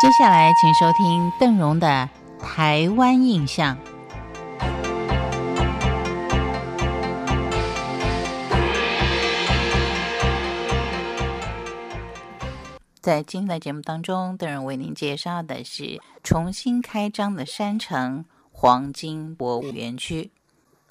接下来，请收听邓荣的《台湾印象》。在今天的节目当中，邓荣为您介绍的是重新开张的山城黄金博物园区。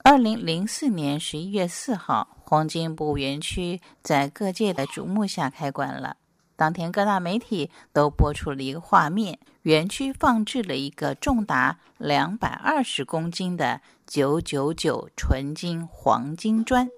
二零零四年十一月四号，黄金博物园区在各界的瞩目下开馆了。当天，各大媒体都播出了一个画面：园区放置了一个重达两百二十公斤的九九九纯金黄金砖，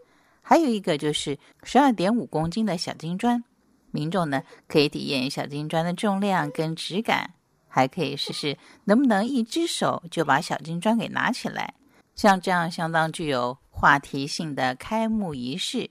还有一个就是十二点五公斤的小金砖。民众呢可以体验小金砖的重量跟质感，还可以试试能不能一只手就把小金砖给拿起来。像这样相当具有话题性的开幕仪式。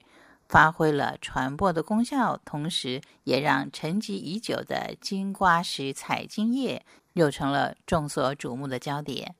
发挥了传播的功效，同时也让沉寂已久的金瓜石采金业又成了众所瞩目的焦点。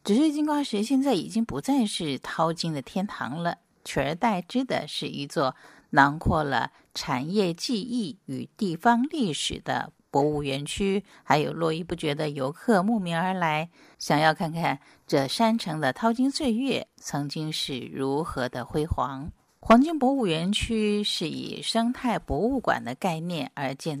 只是金瓜石现在已经不再是淘金的天堂了，取而代之的是一座囊括了产业记忆与地方历史的博物园区，还有络绎不绝的游客慕名而来，想要看看这山城的淘金岁月曾经是如何的辉煌。黄金博物园区是以生态博物馆的概念而建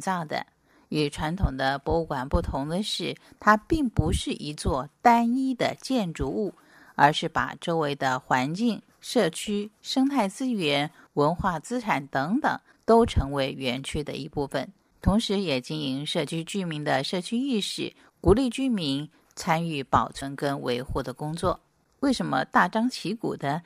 造的。与传统的博物馆不同的是，它并不是一座单一的建筑物，而是把周围的环境、社区、生态资源、文化资产等等都成为园区的一部分。同时，也经营社区居民的社区意识，鼓励居民参与保存跟维护的工作。为什么大张旗鼓的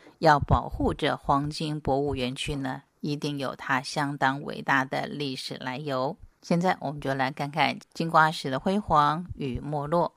要保护这黄金博物园区呢？一定有它相当伟大的历史来由。现在我们就来看看金瓜石的辉煌与没落。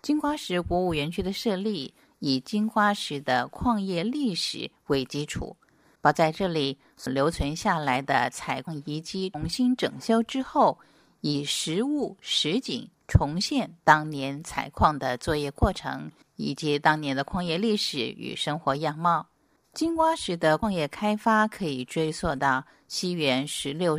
金瓜石博物园区的设立以金瓜石的矿业历史为基础，把在这里所留存下来的采矿遗迹重新整修之后，以实物实景重现当年采矿的作业过程。以及当年的矿业历史与生活样貌，金瓜石的矿业开发可以追溯到西元十六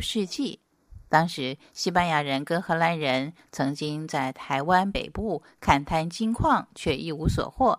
世纪。当时，西班牙人跟荷兰人曾经在台湾北部勘探金矿，却一无所获。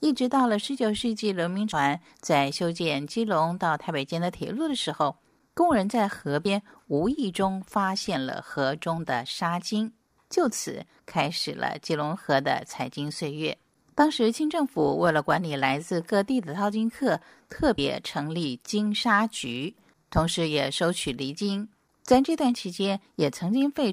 一直到了十九世纪，流民船在修建基隆到台北间的铁路的时候，工人在河边无意中发现了河中的沙金，就此开始了基隆河的财经岁月。当时清政府为了管理来自各地的淘金客，特别成立金沙局，同时也收取厘金。在这段期间，也曾经废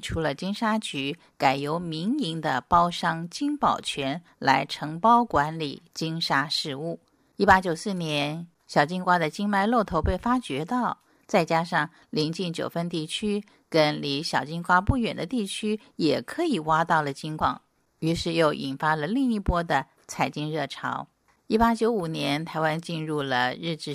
除了金沙局，改由民营的包商金宝泉来承包管理金沙事务。一八九四年，小金瓜的金脉漏头被发掘到，再加上临近九分地区跟离小金瓜不远的地区也可以挖到了金矿。于是又引发了另一波的采金热潮。一八九五年，台湾进入了日治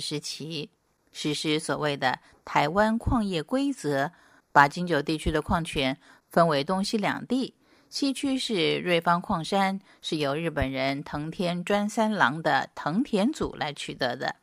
时期，实施所谓的台湾矿业规则，把金九地区的矿权分为东西两地。西区是瑞芳矿山，是由日本人藤田专三郎的藤田组来取得的；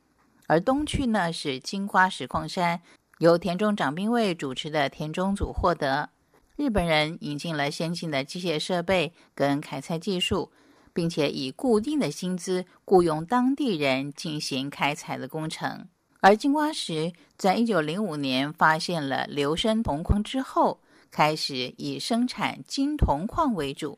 而东区呢是金瓜石矿山，由田中长兵卫主持的田中组获得。日本人引进了先进的机械设备跟开采技术，并且以固定的薪资雇佣当地人进行开采的工程。而金瓜石在一九零五年发现了硫砷铜矿之后，开始以生产金铜矿为主，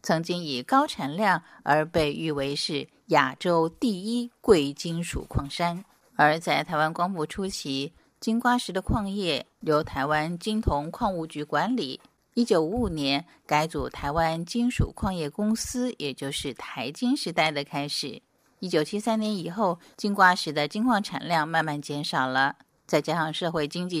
曾经以高产量而被誉为是亚洲第一贵金属矿山。而在台湾光复初期。金瓜石的矿业由台湾金铜矿务局管理。一九五五年改组台湾金属矿业公司，也就是台金时代的开始。一九七三年以后，金瓜石的金矿产量慢慢减少了，再加上社会经济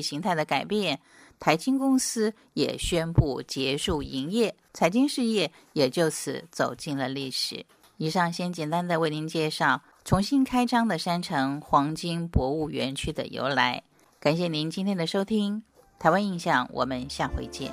形态的改变，台金公司也宣布结束营业，财经事业也就此走进了历史。以上先简单的为您介绍重新开张的山城黄金博物园区的由来。感谢您今天的收听，《台湾印象》，我们下回见。